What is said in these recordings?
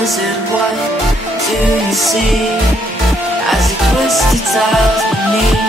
wizard, what do you see? As he twisted tiles beneath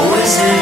Oh,